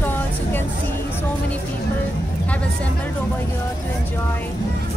stalls. You can see so many people have assembled over here to enjoy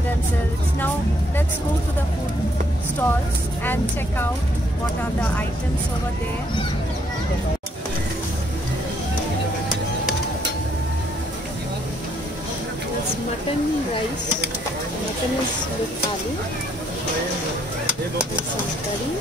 themselves. Now let's go to the food stalls and check out what are the items over there. That's mutton rice. Mutton is with aloo. And some curry.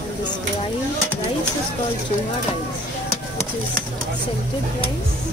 And this rice, rice is called Joha rice, which is scented rice,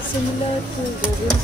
similar to Govind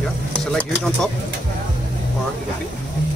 Yeah. Shall I give it on top? Or copy?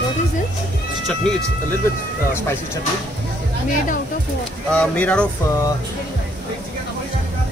What is this? It's chutney. It's a little bit uh, spicy chutney. Made out of what? Uh, made out of uh,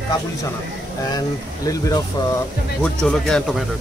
Kabuli chana and a little bit of uh, bhut jolokia and tomato.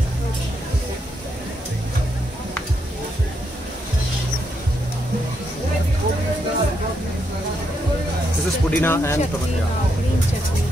This is pudina and tomato. Chutney, yeah. uh, green chutney.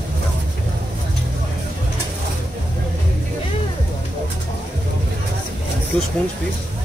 Two spoons, please.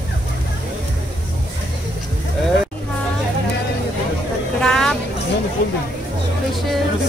fishes,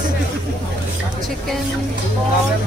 chicken, pork.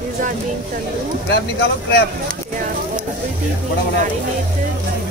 These are being talu. Crab nikalo crab. They are already being marinated and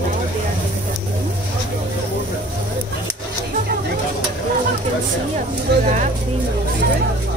now they are being talu. You can see a crab being roasted.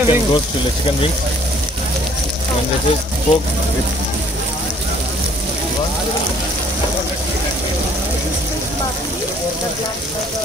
Chicken, chicken goes fillet, chicken wings. And this is pork with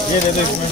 ये दे दो इसमें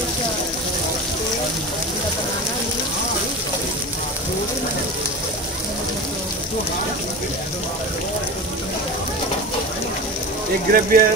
एक ग्रेवियर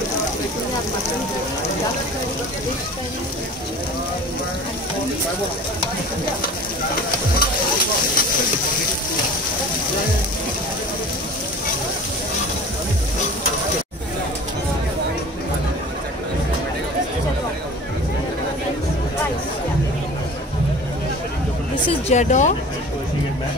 This is jadoh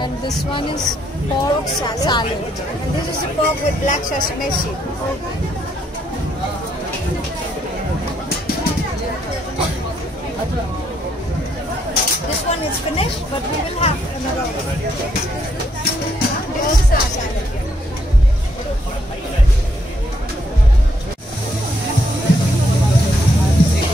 and this one is pork salad. And this is the pork with black sesame seed.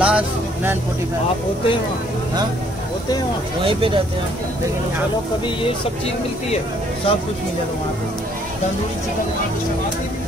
Last nine forty five आप होते हैं वहाँ? हाँ होते हैं वहाँ वहीं पे रहते हैं यहाँ लोग कभी ये सब चीज़ मिलती है। सब कुछ मिलेगा वहाँ पे। तंदूरी चिकन वहाँ पे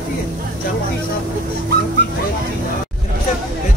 Thank you.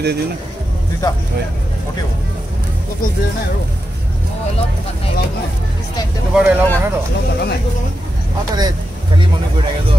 দুইটা দিন দুইটা ওকে কত দিয়ে না আৰু এবাৰ এলাও মানে তো অঁ তাতে কালি মনে কৰি থাকে তো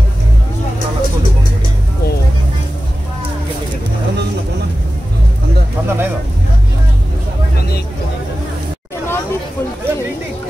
অঁ ঠাণ্ডা নাই তো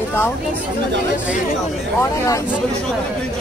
without a sweetness or an unusual.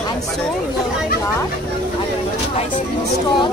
And so you are ice cream stall.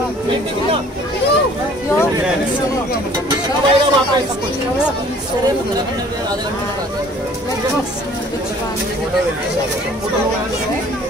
And